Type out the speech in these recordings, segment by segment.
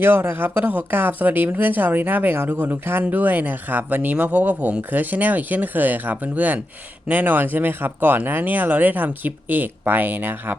โยนะครับก็ต้องขอกราบสวัสดีเพื่อนๆชาวรีน่าเบงเอาทุกคนทุกท่านด้วยนะครับวันนี้มาพบกับผมเคิร์ชชาแนลอีกเช่นเคยครับเพื่อนๆแน่นอนใช่ไหมครับ ก่อนหน้าเนี่ยเราได้ทำคลิปเอกไปนะครับ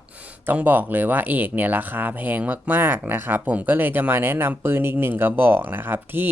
ต้องบอกเลยว่าเอกเนี่ยราคาแพงมากๆนะครับผมก็เลยจะมาแนะนำปืนอีกหนึ่งกระบอกนะครับที่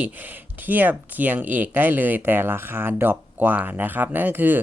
เทียบเคียงเอกได้เลยแต่ราคาดรอปกว่านะครับนั่นก็คือ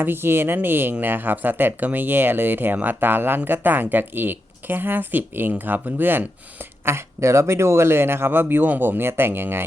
RPK นั่นเองนะครับสเตตก็ไม่แย่เลยแถมอัตราลั่นก็ต่างจากเอก แค่ 50 เองครับเพื่อนๆอะเดี๋ยวเราไปดูกันเลยนะครับ ว่าบิวของผมเนี่ยแต่งยังไง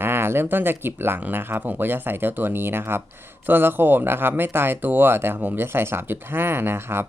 อ่าเริ่มต้นจากกิบหลังนะครับ ผมก็จะใส่เจ้าตัวนี้นะครับ ส่วนสโคปนะครับไม่ตายตัวแต่ผมจะใส่ 3.5 นะครับ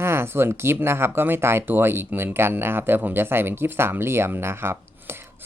อ่าส่วนกิฟนะครับก็ไม่ตายตัวอีกเหมือนกันนะครับ แต่ผมจะใส่เป็นกิฟสามเหลี่ยมนะครับ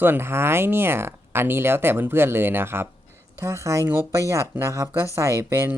ส่วนท้ายเนี่ยอันนี้แล้วแต่เพื่อนๆเลยนะครับ ถ้าใครงบประหยัดนะครับ ก็ใส่เป็น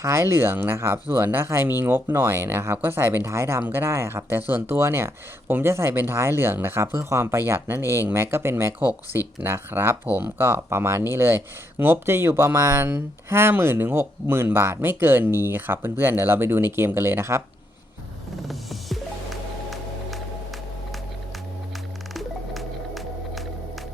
ท้ายเหลืองนะครับ ส่วนถ้าใครมีงบหน่อยนะครับ ก็ใส่เป็นท้ายดำก็ได้ครับ แต่ส่วนตัวเนี่ยผมจะใส่เป็นท้ายเหลืองนะครับ เพื่อความประหยัดนั่นเองแม็กก็เป็นแม็ก60นะครับ ผมก็ประมาณนี้เลย งบจะอยู่ประมาณ 50,000ถึง60,000บาทไม่เกินนี้ครับเพื่อนๆเดี๋ยวเราไปดูในเกมกันเลยนะครับ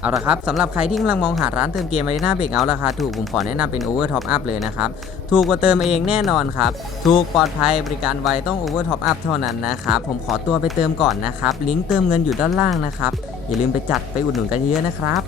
เอาละครับสำหรับใครที่กำลังมองหาร้านเติมเกม Arena Breakout ราคาถูกผมขอแนะนำเป็น Over Top Up เลยนะครับ ถูกกว่าเติมเองแน่นอนครับ ถูกปลอดภัยบริการไวต้อง Over Top Up เท่านั้นนะครับผมขอตัวไปเติมก่อนนะครับ ลิงก์เติมเงินอยู่ด้านล่างนะครับ อย่าลืมไปจัดไปอุดหนุนกันเยอะนะครับ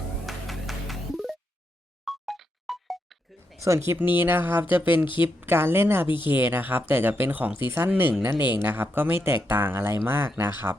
ส่วนคลิปนี้นะครับจะเป็นคลิปการเล่น RPK นะครับแต่จะเป็นของซีซั่น1นั่นเองนะครับก็ไม่แตกต่างอะไรมากนะครับ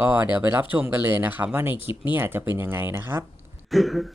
ก็เดี๋ยวไปรับชมกันเลยนะครับ ว่าในคลิปเนี่ยจะเป็นยังไงนะครับ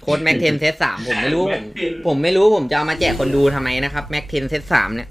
โค้ดแม็กเทนเซตสามผมไม่รู้ผมผมไม่รู้ผมจะเอามาแจกคนดูทำไมนะครับแม็กเทนเซตสามเนี่ย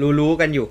รู้รู้ๆกันอยู่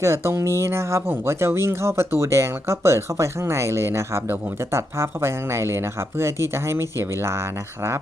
เกิดตรงนี้นะครับผมก็จะวิ่งเข้าประตูแดงแล้วก็เปิดเข้าไปข้างในเลยนะครับเดี๋ยวผมจะตัดภาพเข้าไปข้างในเลยนะครับ เพื่อที่จะให้ไม่เสียเวลานะครับ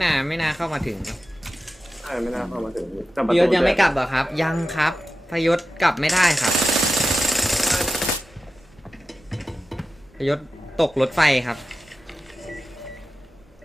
น่าไม่น่าเข้ามาถึงใช่ไม่น่าเข้ามาถึงพยศยังไม่กลับเหรอครับ ยังครับพยศกลับไม่ได้ครับ ยศตกรถไฟครับ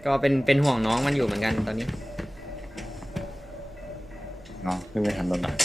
ก็เป็นเป็นห่วงน้องมันอยู่เหมือนกันตอนนี้เนาะขึ้นไม่ทันรถหนัก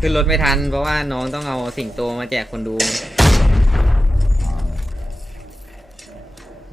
ขึ้นรถไม่ทัน เพราะว่าน้องต้องเอาสิ่งโตมาแจกคนดู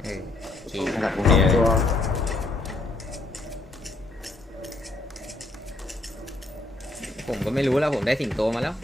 เออโอเคระดับพวกนี้ตัวผมก็ไม่รู้แล้วผมได้สิ่งโตมาแล้ว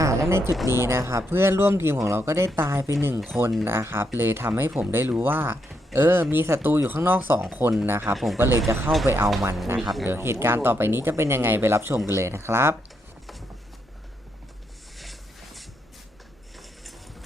อ่าแล้วในจุดนี้นะครับเพื่อนร่วมทีมของเราก็ได้ตายไปหนึ่งคนนะครับ เลยทำให้ผมได้รู้ว่า เออ มีศัตรูอยู่ข้างนอกสองคนนะครับผมก็เลยจะเข้าไปเอามันนะครับ เดี๋ยวเหตุการณ์ต่อไปนี้จะเป็นยังไงไปรับชมกันเลยนะครับ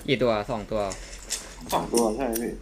กี่ตัวสองตัว สองตัวใช่พี่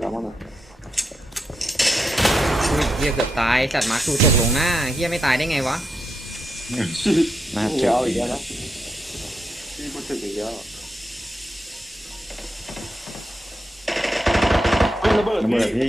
เดินออกไปแล้วมั้งนะอุ้ยเฮียเกือบตายจัดมาร์คทูตกลงหน้าเฮียไม่ตายได้ไงวะน่าเจ๋ออีกแล้วนะพี่พูดถึงอีกแล้วเฮ้ยระเบิดระเบิดพี่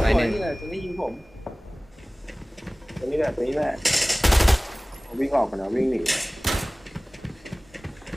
ไปหนึ่งนี่แหละตัวนี้ยิงผมตัวนี้แหละตัวนี้แหละผมวิ่งออกไปแล้ววิ่งหนี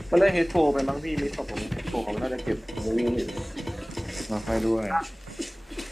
มันได้เฮดโฟไปมั้งพี่มิสกับผมเฮดโฟเขาน่าจะเก็บผมวิ่งหนีมาค่อยด้วย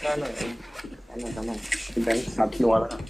ได้หน่อยได้หน่อยได้หน่อยพี่แบงค์สับนัวแล้วนะ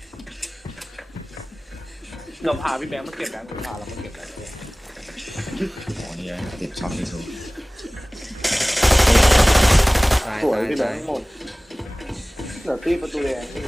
เราพาพี่แบงค์มาเก็บแบงค์พาเรามาเก็บแบงค์เลยโอ้นี่ติดช็อตที่สุดตายสวยตายพี่แบตางยค์หมดเหลือตีประตูแดงนี่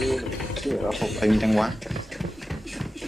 นี่ที่เหลือผมตึงจังวะ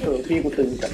เออพี่กูตึงกัน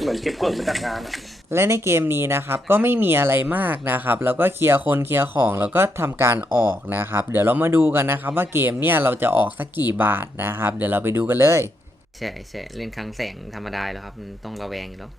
เหมือนเก็บกดมาจากงานอะ และในเกมนี้นะครับก็ไม่มีอะไรมากนะครับ แล้วก็เคลียร์คนเคลียร์ของแล้วก็ทำการออกนะครับ เดี๋ยวเรามาดูกันนะครับ ว่าเกมเนี่ยเราจะออกสักกี่บาทนะครับ เดี๋ยวเราไปดูกันเลยใช่ใช่เล่นครั้งแสงธรรมดาแล้วครับต้องระแวงอยู่แล้ว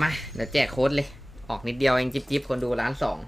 มาเดี๋ยวแจกโค้ดเลย ออกนิดเดียวเองจิ๊บจิบคนดูล้านสอง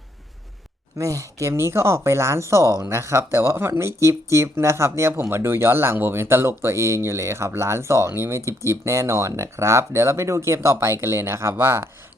แม่เกมนี้ก็ออกไปล้านสองนะครับ แต่ว่ามันไม่จิบจิบนะครับ เนี่ยผมมาดูย้อนหลังผมยังตลกตัวเองอยู่เลยครับล้านสองนี่ไม่จิบจิบแน่นอนนะครับ เดี๋ยวเราไปดูเกมต่อไปกันเลยนะครับ ว่า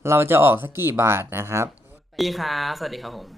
เราจะออกสักกี่บาทนะครับสวัสดีครับสวัสดีครับผม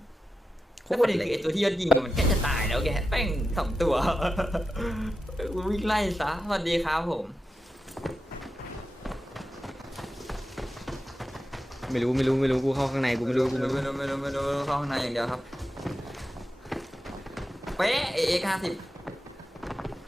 แล้วประเด็นคือไอตัวที่ยอดยิงอะมันแค่จะตายแล้วแกแป้งสองตัวกูวิ่งไล่ซะสวัสดีครับผม ไม่รู้ไม่รู้ไม่รู้กูเข้าข้างในกูไม่รู้กูไม่ไม่รู้รู้ไม่รู้ไม่รู้ไม่รู้เข้าข้างในอย่างเดียวครับเป๊ะเอ็กห้าสิบ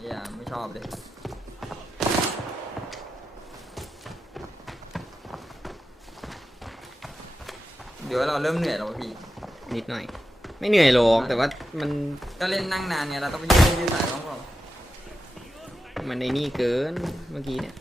อย่าไม่ชอบเลยเดี๋ยวเราเริ่มเหนื่อยแล้ววะพี่ นิดหน่อย ไม่เหนื่อยหรอกแต่ว่ามันก็เล่นนั่งนานไงเราต้องไปยืดเส้นยืดสายต้องก่อนมันในนี่เกินเมื่อกี้เนี่ย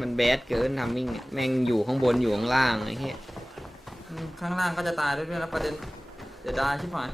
มันแบดเกินทามมิ่งเนี่ยแม่งอยู่ข้างบนอยู่ข้างล่างไอ้เหี้ยอืมข้างล่างก็จะตายด้วยนะประเด็นเดี๋ยวได้ชิบหาย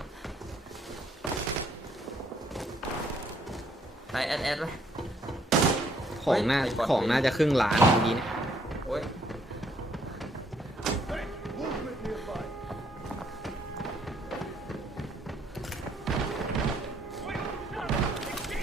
ไปแอดแอดไป ของน่าเฮ้ยไอ้บอท ของน่าจะครึ่งล้านเมื่อกี้เนี่ยโอ้ย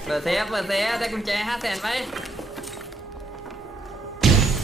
เปิดเซฟเปิดเซฟได้กุญแจห้าแสนไป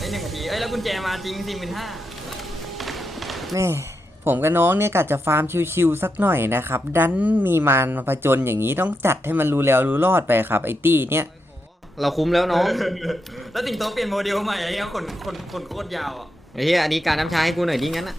ไอ้ยหนึ่งนาที เอ้ยแล้วกุญแจมาจริงสี่หมื่นห้าแม่ผมกับน้องเนี่ยกะจะฟาร์มชิวๆสักหน่อยนะครับ ดันมีมารมาผจญอย่างนี้ต้องจัดให้มันรู้แล้วรู้รอดไปครับไอ้ตี้เนี่ย เราคุ้มแล้วน้องแล้วสิงโตเปลี่ยนโมเดลใหม่ไอ้เหี้ยขนขนขนโคตรยาวอะไอ้เหี้ยอันนี้การน้ำชาให้กูหน่อยดิงั้นอะ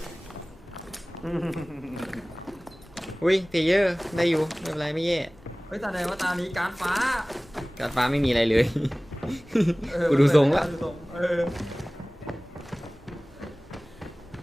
อุ้ยเพลเยอร์ได้อยู่ไม่เป็นไรไม่แย่เฮ้ยแสดงว่าตานี้การดฟ้า การฟ้าไม่มีอะไรเลยเออ กูดูทรงละ ดูทรงเออ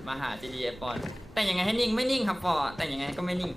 มาหา g d f ปอนแต่งยังไงให้นิ่งไม่นิ่งครับฟอร์แต่งยังไงก็ไม่นิ่ง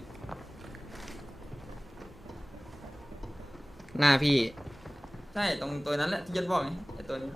หน้าพี่ ใช่ตรงตัวนั้นแหละที่ยศบอกไงไอตัวนี้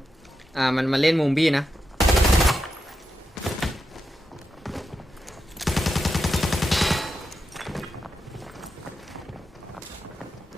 อ่า มันมันเล่นมุมพี่นะ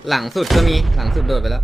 หลังสุดก็มี หลังสุดโดดไปแล้ว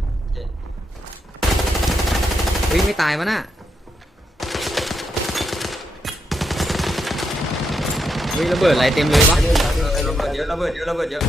เจ๊เฮ้ยไม่ตายวะน่ะเฮ้ยระเบิดอะไรเต็มเลยวะเออระเบิดเยอะระเบิดเยอะระเบิดเยอะ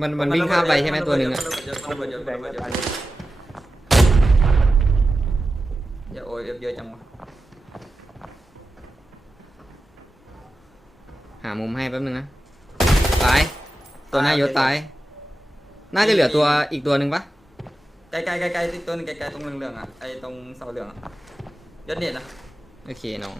มันมันวิ่งข้ามไปใช่ไหมตัวหนึ่งอะระเบิดเยอะระเบิดเยอะแบระงเบิดค์เยจะอะตายอย่าโอยเอฟเยอะจังวะหามุมให้แป๊บนึงนะตายตัวหน้ายศตาย น่าจะเหลือตัวอีกตัวหนึ่งปะ ไกลไกลไกลติดตัวหนึงไกลไกลตรงเหลืองๆอะไอตรงเสาเหลืองอะยศเน็ตนะโอเคน้อง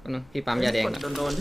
แป๊บนึงพี่ปั๊มยาแดงก่อนโดนโดน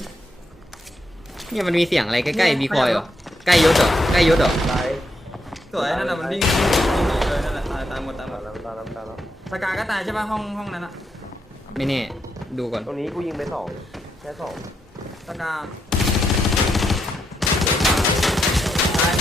ๆ เนี่ยมันมีเสียงอะไรใกล้ๆบีคอยเหรอใกล้ยศเหรอใกล้ยศเหรอตายสวยนั่นแหละมันวิ่งวิ่งหนีเลยนั่นแหละตายตายหมดตายหมตายแล้วตายแล้วตายแล้วสกาก็ตายใช่ป่ะห้องห้องนั้นอะไม่แน่ดูก่อนตรงนี้กูยิงไปสองแค่สองสกาตาย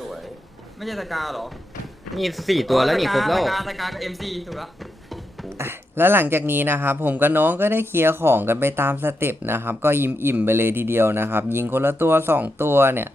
สวยไม่ใช่สกาเหรอ นี่สี่ตัวแล้วนี่ครบแล้วสกาสกากับเอ็มซีถูกแล้วแล้วหลังจากนี้นะครับผมกับน้องก็ได้เคลียร์ของกันไปตามสเต็ปนะครับก็อิ่มอิ่มๆไปเลยทีเดียวนะครับ ยิงคนละตัว2ตัวเนี่ย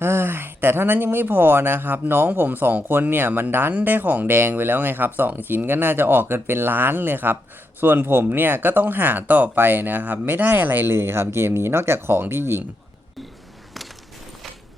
เฮ้ยแต่เท่านั้นยังไม่พอนะครับ น้องผมสองคนเนี่ยมันดันได้ของแดงไปแล้วไงครับสองชิ้นก็น่าจะออกกันเป็นล้านเลยครับ ส่วนผมเนี่ยก็ต้องหาต่อไปนะครับ ไม่ได้อะไรเลยครับเกมนี้นอกจากของที่ยิง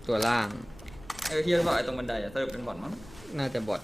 ตัวล่าง เออที่เราบอกไอ้ตรงบันไดอะสรุปเป็นบอทมั้ง น่าจะบอท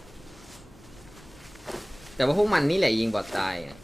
แต่ว่าพวกมันนี่แหละยิงบอทตายอะ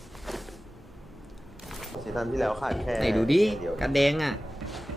ซีซั่นที่แล้วขาดแค่ไหนดูดิเดียวกันแดงอะ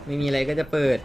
ไม่มีอะไรก็จะเปิด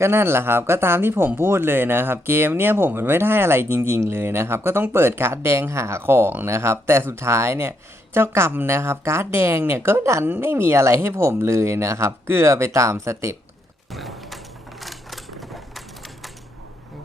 ก็นั่นแหละครับ ก็ตามที่ผมพูดเลยนะครับ เกมเนี่ยผมมันไม่ได้อะไรจริง ๆ เลยนะครับ ก็ต้องเปิดการ์ดแดงหาของนะครับ แต่สุดท้ายเนี่ยเจ้ากรรมนะครับ การ์ดแดงเนี่ยก็ดันไม่มีอะไรให้ผมเลยนะครับ เกลือไปตามสเต็ป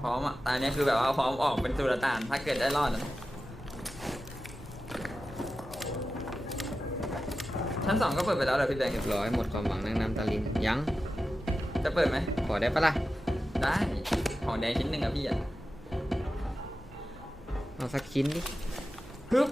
พร้อมอะตายเนี่ยคือแบบว่าพร้อมออกเป็นสุลต่านถ้าเกิดได้รอดนะชั้นสองก็เปิดไปแล้วเหรอพี่แบงค์เรียบร้อยหมดความหวังนั่งน้ำตาลินยังจะเปิดไหมขอได้ปะล่ะได้ของแดงชิ้นหนึ่งอะพี่อะเอาสักชิ้นดิฮึบ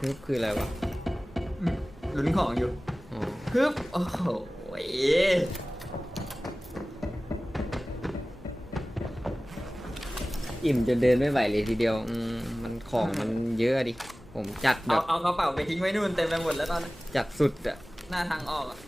ฮึบคืออะไรวะลุ้นของอยู่อ๋อฮึบโอ้โห อิ่มจนเดินไม่ไหวเลยทีเดียวอืมมันของมันเยอะดิ ผมจัดแบเอาบเอากระเป๋าไปทิ้งไว้นู่นเต็มไปหมดแล้วตอนนี้จัดสุดอะหน้าทางออกอะ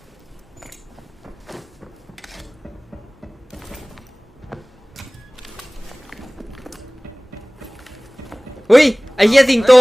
เฮ้ยไอเฮียสิงโต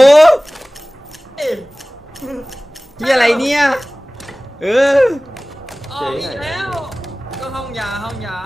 เอ๊ะที่อะไรเนี่ย เอออ๋ออีกแล้ว ก็ห้องยาห้องยา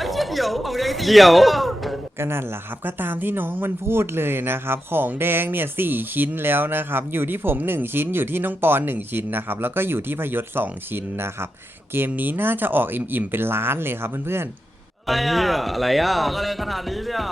ไอ้เชี่ยเดี๋ยวของแดงสี่เดี๋ยวชิ้นแล้ก็นั่นแหละครับก็ตามที่น้องมันพูดเลยนะครับ ของแดงเนี่ยสี่ชิ้นแล้วนะครับ อยู่ที่ผม 1 ชิ้นอยู่ที่น้องปอน1ชิ้นนะครับ แล้วก็อยู่ที่พยศ2ชิ้นนะครับ เกมนี้น่าจะออกอิ่มๆเป็นล้านเลยครับเพื่อนๆอะไรอะอะไรอะ ออกอะไรขนาดนี้เนี่ย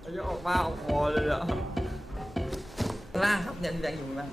ไอ้เหี้ยออกมาออกคอเลยอะล่างครับเนี่ยแดงอยู่ข้างล่าง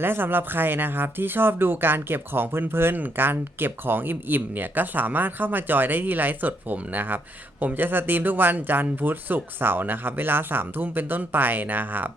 และสำหรับใครนะครับที่ชอบดูการเก็บของเพลินๆ การเก็บของอิ่มๆ เนี่ยก็สามารถเข้ามาจอยได้ที่ไลฟ์สดผมนะครับ ผมจะสตรีมทุกวันจันทร์พุธศุกร์เสาร์นะครับ เวลา3ามทุ่มเป็นต้นไปนะครับ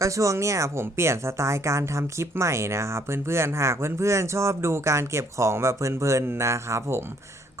ก็ช่วงเนี้ยผมเปลี่ยนสไตล์การทำคลิปใหม่นะครับเพื่อนๆ หากเพื่อนๆ ชอบดูการเก็บของแบบเพลินๆ นะครับผม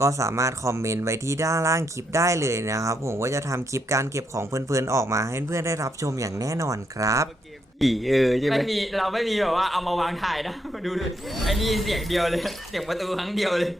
ก็สามารถคอมเมนต์ไว้ที่ด้านล่างคลิปได้เลยนะครับ ผมก็จะทำคลิปการเก็บของเพลินๆ ออกมาให้เพื่อนๆ ได้รับชมอย่างแน่นอนครับ อีเออใช่ไหมไม่มีเราไม่มีแบบว่าเอามาวางถ่ายนะดูดูไอ้นี่เสียงเดียวเลย เสียงประตูครั้งเดียวเลย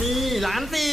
นี่ล้านสี่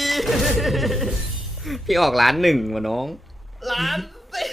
พี่ออกร้านหนึ่งวะน้องล้านสี่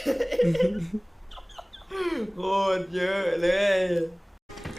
โคตรเยอะเลย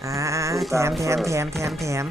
อ่าแถมแถมแถมแถมแถม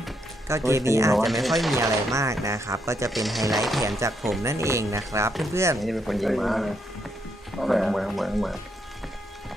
ก็เกมนี้อาจจะไม่ค่อยมีอะไรมากนะครับ ก็จะเป็นไฮไลท์แถมจากผมนั่นเองนะครับ เพื่อนนี่เป็นคนยิงมาเอาเหไหนมือนเหมือนเหมือนเหมือน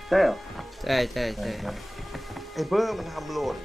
ใช่เหรอๆใช่ใช่ใช่ไอ้เบอร์มันทำหล่น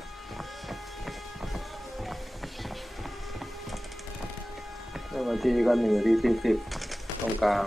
หนึ่งนาทีก็หนึ่งนาทีสี่สิบตรงกลาง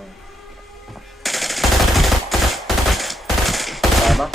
ตายปะ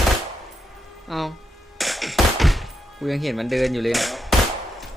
เอากูยังเห็นมันเดินอยู่เลย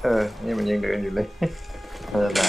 เออ นี่มันยังเดินอยู่เลยเออได้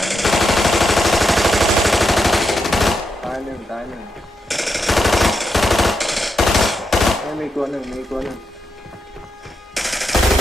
ตายหนึ่งตายหนึ่งไม่มีตัวหนึ่งมีตัวหนึ่ง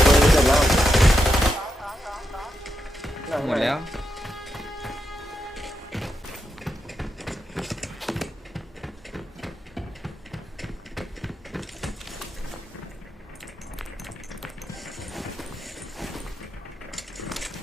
ตัวนี้เสร็จแล้วหมดแล้ว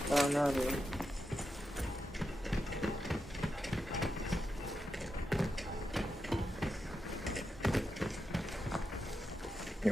หน้าหน้านี้เดี๋ย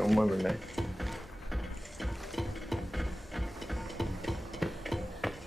วมือเป็นไร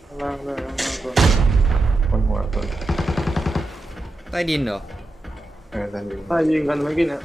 ข้างล่างด้วยข้างล่างตัวคนหัวคนใต้ดินเหรอ เออแต่ยิงถ้ายิงกันเมื่อกี้เนี่ย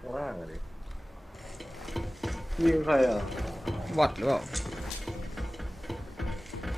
ข้างล่างอะดิยิงใครอะบอทหรือเปล่า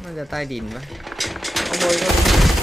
น่าจะใต้ดินปะขโมยกัน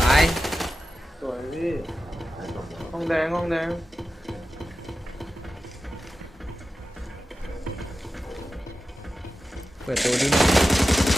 ตาย สวยพี่ ห้องแดงห้องแดง เปิดตูดิ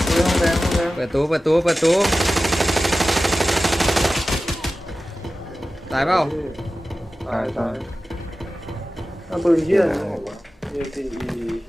เฮ้ยห้องแดงห้องแดงเปิดตูเปิดตูเปิดตูตายเปล่าตายตายถ้าปืนเหี้ยนะผมว่าเอที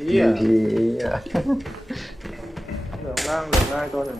เหี้ยทีอะเหลืองล่างเหลืองล่างตัวหนึ่ง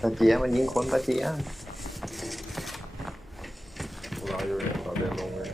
ตาเจียมันยิงคนตาเจียเราอยู่เนี่ยเราเดินลงเลย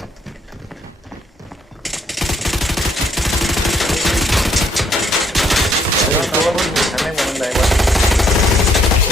เฮ้ยตัวคนหัวฉันไม่มองแดงวะ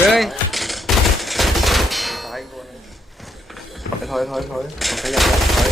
เฮ้ยซ้ายคนถอยถอยถอยถอยขยับถอย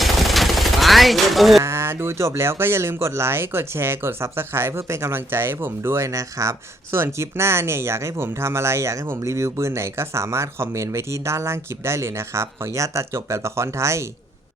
ตายโอ้อ่าดูจบแล้วก็อย่าลืมกดไลค์ กดแชร์ กด Subscribe เพื่อเป็นกำลังใจให้ผมด้วยนะครับ ส่วนคลิปหน้าเนี่ยอยากให้ผมทำอะไรอยากให้ผมรีวิวปืนไหนก็สามารถคอมเมนต์ไว้ที่ด้านล่างคลิปได้เลยนะครับ ขออนุญาตตัดจบแบบละครไทย